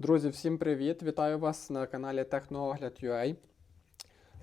Друзі, всім привіт! Вітаю вас на каналі Техноогляд.ua.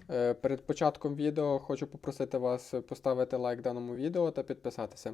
Е, Перед початком відео хочу попросити вас поставити лайк даному відео та підписатися.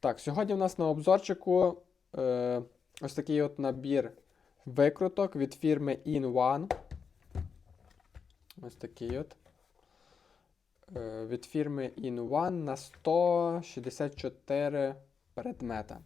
Так, сьогодні в нас на обзорчику е, ось такий от набір викруток від фірми InOne. Ось такий от. Е, від фірми InOne на 164 предмета.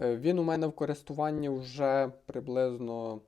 Е, Він у мене в користуванні вже приблизно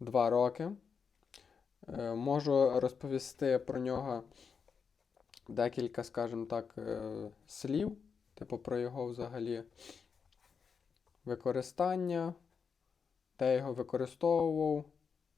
2 роки. Е, Можу розповісти про нього декілька, скажімо так, е, слів, типу про його взагалі використання, де його використовував,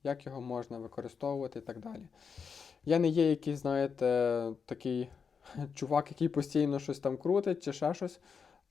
як його можна використовувати і так далі. Я не є якийсь, знаєте, такий чувак, який постійно щось там крутить чи ще щось,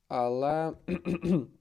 але.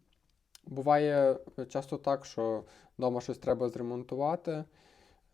Буває часто так, що вдома щось треба зремонтувати.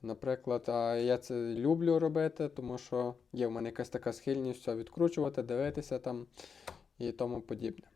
Наприклад, я це люблю робити, тому що є в мене якась така схильність все відкручувати, дивитися там і тому подібне.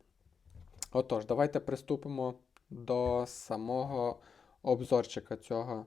Отож, давайте приступимо до самого обзорчика цього,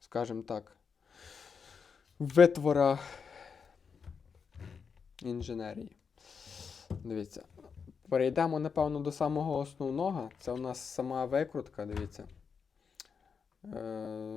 скажімо так, витвора інженерії. Дивіться. Перейдемо, напевно, до самого основного. Це у нас сама викрутка, дивіться. Е,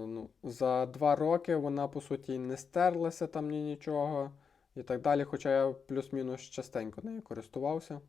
ну, за два роки вона, по суті, не стерлася там ні нічого і так далі. Хоча я плюс-мінус частенько нею користувався.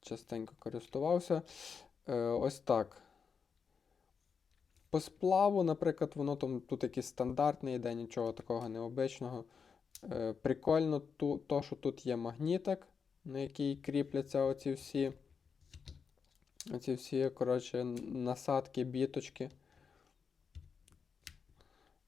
Частенько користувався. Е, ось так. По сплаву, наприклад, воно там тут якийсь стандартний йде, нічого такого необичного. Е, прикольно ту, то, що тут є магнітик на який кріпляться оці всі, оці всі, коротше, насадки, біточки.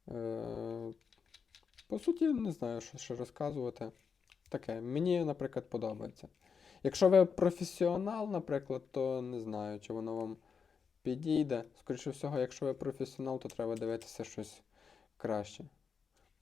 Е, по суті, не знаю, що ще розказувати. Таке, мені, наприклад, подобається. Якщо ви професіонал, наприклад, то не знаю, чи воно вам підійде. Скоріше всього, якщо ви професіонал, то треба дивитися щось краще.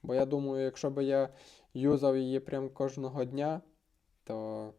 Бо я думаю, якщо б я юзав її прям кожного дня, то,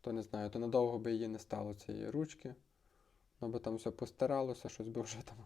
то не знаю, то надовго би її не стало цієї ручки. Або там все постаралося, щось би вже там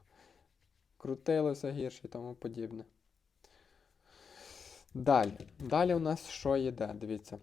крутилося гірше і тому подібне. Далі. Далі у нас що йде? Дивіться.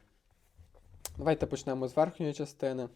Давайте почнемо з верхньої частини.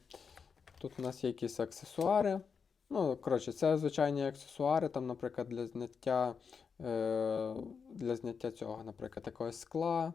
Тут у нас є якісь аксесуари. Ну, коротше, це звичайні аксесуари, там, наприклад, для зняття, е, для зняття цього, наприклад, якогось скла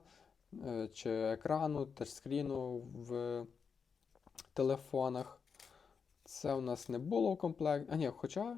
чи екрану, тачскріну в телефонах. Це у нас не було в комплекті. А ні, хоча.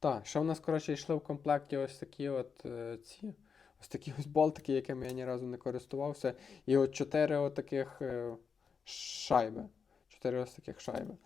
Так, ще у нас, коротше, йшли в комплекті ось такі от е, ці. Ось такі ось болтики, якими я ні разу не користувався. І от чотири от таких е, шайби. Чотири ось таких шайби.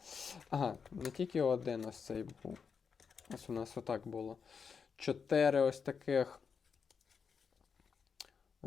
Ага, не тільки один ось цей був. Ось у нас отак було. Чотири ось таких.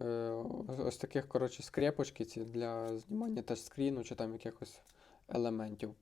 Е, ось таких, коротше, скрепочки ці для знімання тачскріну чи там якихось елементів.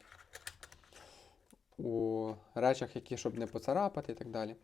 У речах, які щоб не поцарапати і так далі.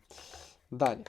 Далі.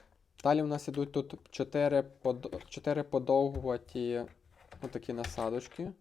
Далі у нас ідуть тут 4, под... 4 подовгуваті отакі насадочки.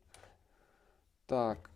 Так,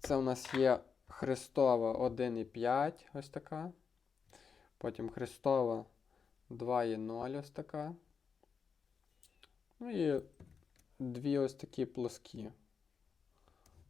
це у нас є Христова 1,5 ось така. Потім Христова 2,0 ось така. Ну і дві ось такі плоскі.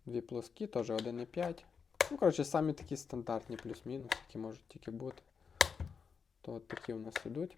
Дві плоскі, теж 1,5. Ну, коротше, самі такі стандартні плюс-мінус, які можуть тільки бути. То от такі у нас ідуть.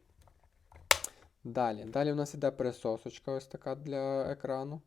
Далі. Далі у нас іде присосочка ось така для екрану.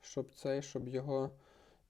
Щоб цей, щоб його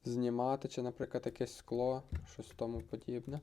знімати, чи, наприклад, якесь скло, щось тому подібне.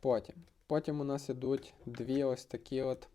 Потім. Потім у нас ідуть дві ось такі от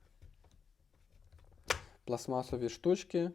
пластмасові штучки.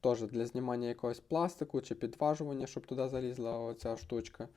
Теж для знімання якогось пластику чи підважування, щоб туди залізла оця штучка.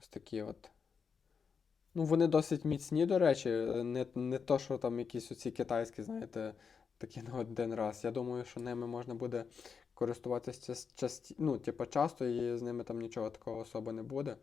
Ось такі от. Ну, вони досить міцні, до речі, не, не то, що там якісь оці китайські, знаєте, такі на один раз. Я думаю, що ними можна буде користуватися часті, ну, типу, часто, і з ними там нічого такого особо не буде.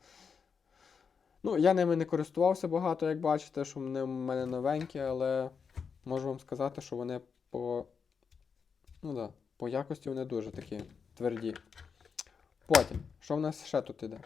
Ну, я ними не користувався багато, як бачите, що вони в мене новенькі, але можу вам сказати, що вони по. Ну да, по якості вони дуже такі тверді. Потім, що в нас ще тут іде?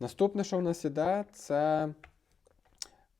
Наступне, що в нас іде, це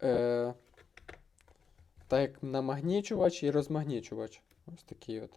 е, так як намагнічувач і розмагнічувач. Ось такий от.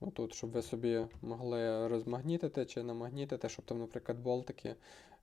Отут, щоб ви собі могли розмагнітити чи намагнітити, щоб там, наприклад, болтики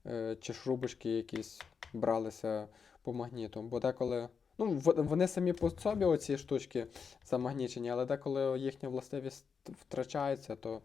е, чи шрубочки якісь бралися по магніту. Бо деколи. Ну, вони самі по собі, оці штучки замагнічені, але деколи їхня властивість втрачається, то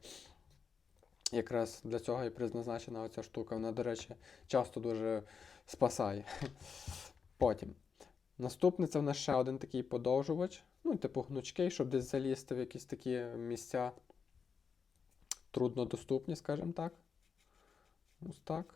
якраз для цього і призначена оця штука. Вона, до речі, часто дуже спасає. Потім. Наступне це в нас ще один такий подовжувач. Ну, типу гнучкий, щоб десь залізти в якісь такі місця труднодоступні, скажімо так. Ось так.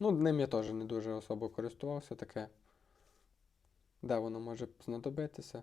Ну, ним я теж не дуже особо користувався таке. Де воно може знадобитися?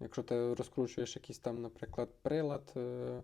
Якщо ти розкручуєш якийсь там, наприклад, прилад е-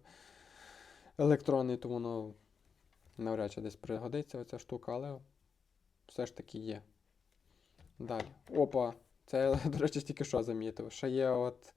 електронний, то воно навряд чи десь пригодиться оця штука, але все ж таки є. Далі. Опа! Це я, до речі, тільки що замітив. Ще є, от,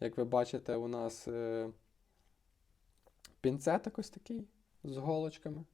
як ви бачите, у нас е- пінцетик ось такий з голочками.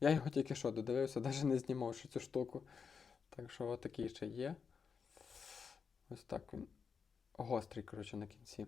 Я його тільки що додивився, навіть не знімав ще цю штуку. Так що отакий ще є. Ось так він. Гострий, коротше, на кінці.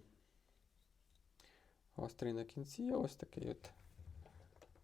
Гострий на кінці, ось такий от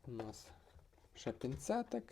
у нас ще пінцетик.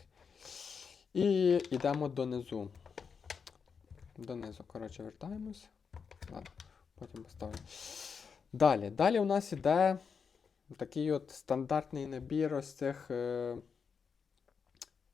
І йдемо донизу. Донизу, коротше, вертаємось. Ладно, потім поставлю. Далі. Далі у нас іде такий от стандартний набір ось цих е,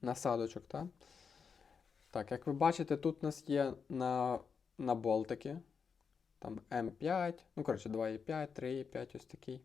насадочок. Так? Так, як ви бачите, тут у нас є на, на болтики. Там М5, ну, коротше, 2,5, 3,5, ось такий.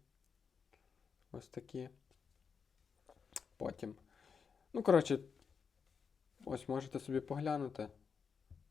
Ось такі. Потім. Ну, коротше, ось можете собі поглянути.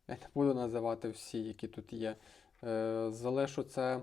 Я не буду називати всі, які тут є. Е, залишу це.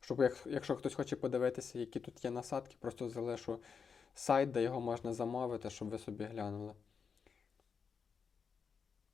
Щоб як, якщо хтось хоче подивитися, які тут є насадки, просто залишу сайт, де його можна замовити, щоб ви собі глянули.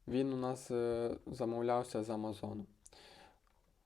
Він у нас е, замовлявся з Амазону.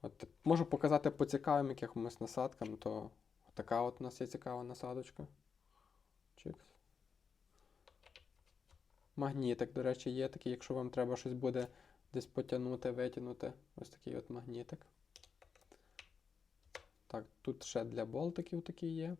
От, можу показати по цікавим якимось насадкам, то така от у нас є цікава насадочка. Чикс. Магнітик, до речі, є такий, якщо вам треба щось буде десь потягнути, витягнути. Ось такий от магнітик. Так, тут ще для болтиків такий є.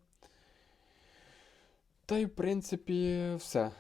Та й, в принципі, все.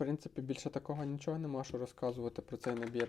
Принципі, більше такого нічого не можу розказувати про цей набір.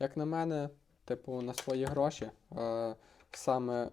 Як на мене, типу, на свої гроші. Е, саме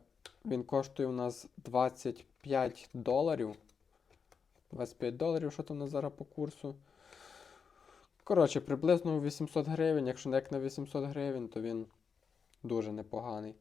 він коштує у нас 25 доларів. 25 доларів, що там у нас зараз по курсу. Коротше, приблизно 800 гривень. Якщо як на 800 гривень, то він дуже непоганий.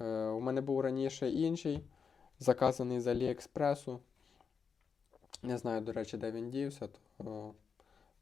Е, у мене був раніше інший, заказаний з Аліекспресу. Не знаю, до речі, де він дівся, то,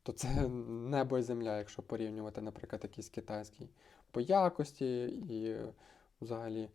то це небо і земля, якщо порівнювати, наприклад, якийсь китайський. По якості і взагалі.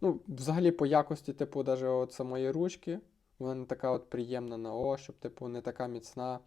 Ну, взагалі по якості, типу, навіть от самої ручки. Вона не така от приємна на ощуп, типу, не така міцна.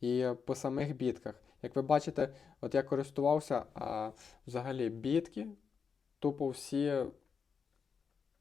І по самих бітках. Як ви бачите, от я користувався, а взагалі бітки тупо всі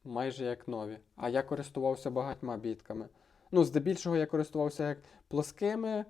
майже як нові. А я користувався багатьма бітками. Ну, здебільшого я користувався як плоскими, е,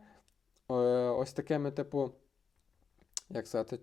ось такими, типу, як сказати,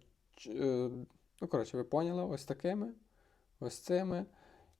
е, ну, коротше, ви поняли, ось такими, ось цими.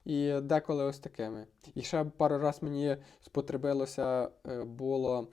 І деколи ось такими. І ще пару раз мені спотребилося е, було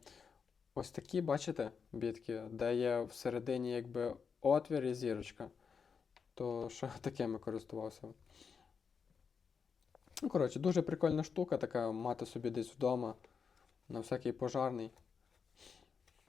ось такі, бачите, бітки, де є всередині якби отвір і зірочка. То ще такими користувався. Ну, коротше, дуже прикольна штука, така мати собі десь вдома на всякий пожарний.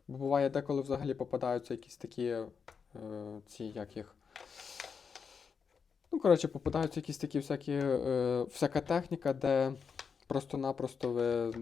Бо буває деколи взагалі попадаються якісь такі е, ці, як їх. Ну, коротше, попадаються якісь такі всякі, е, всяка техніка, де просто-напросто ви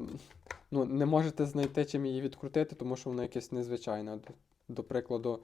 ну, не можете знайти, чим її відкрутити, тому що воно якесь незвичайне. До, до прикладу,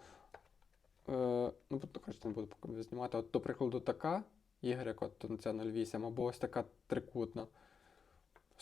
е, ну, коротше, не буду знімати. От, до прикладу, така Y, от, це 08, або ось така трикутна.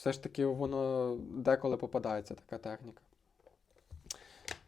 Все ж таки, воно деколи попадається така техніка.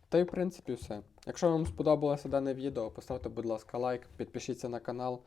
Та й в принципі все. Якщо вам сподобалося дане відео, поставте, будь ласка, лайк, підпишіться на канал.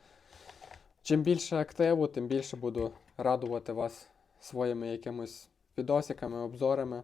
Чим більше активу, тим більше буду радувати вас своїми якимось відосиками, обзорами.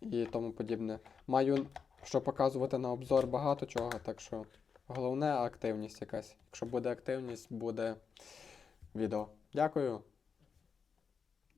і тому подібне. Маю що показувати на обзор багато чого, так що головне активність якась. Якщо буде активність, буде відео. Дякую.